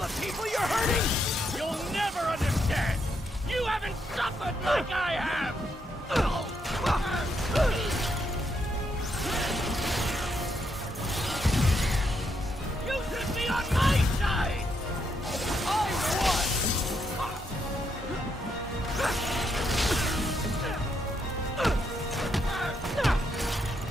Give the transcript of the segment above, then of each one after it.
the people you're hurting? You'll never understand! You haven't suffered like I have!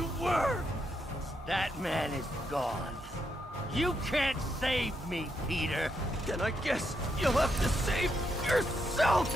You were! That man is gone. You can't save me, Peter. Then I guess you'll have to save yourself!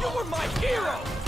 You were my hero!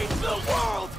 Change the world!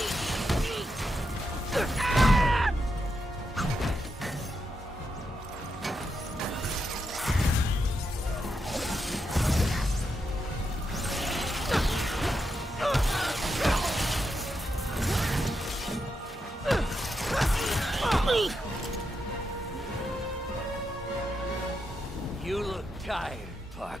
You look tired, Parker.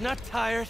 Not tired.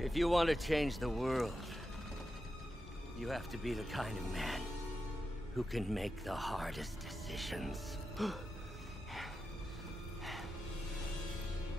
If you want to change the world, you have to be the kind of man who can make the hardest decisions.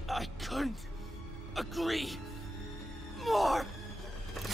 I couldn't agree more.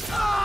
Ah!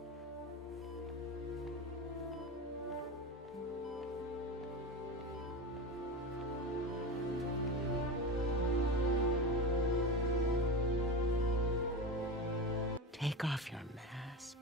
Take off your mask.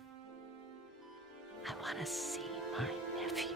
I want to see my nephew.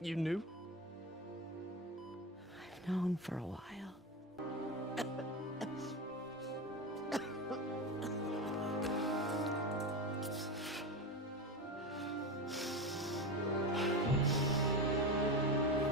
You knew? I've known for a while.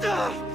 Ah!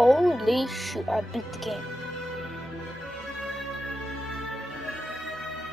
Holy shoot, I beat the game.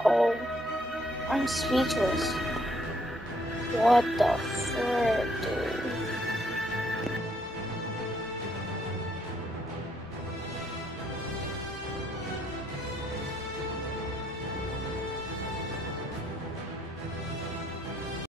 Oh, I'm speechless. What the frick, dude?